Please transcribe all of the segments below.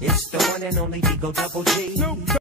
It's the one and only Digo Double G. Do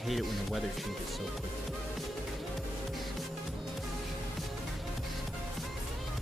hate it when the weather changes so quickly.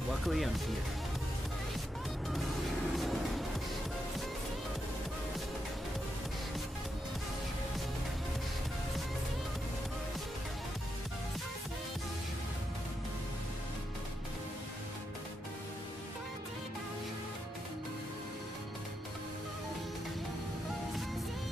Luckily, I'm here.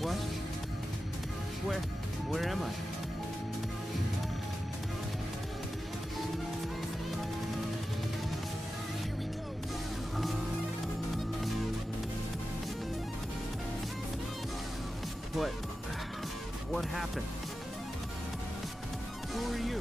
What? Where? Where am I? What? What happened? Who are you?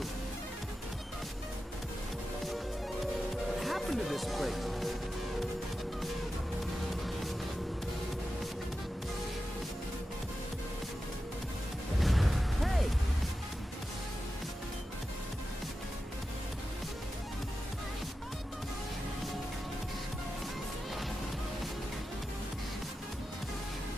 What happened to this place?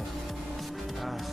Ah,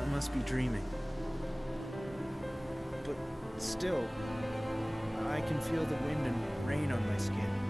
I must be dreaming. But still, I can feel the wind and rain on my skin.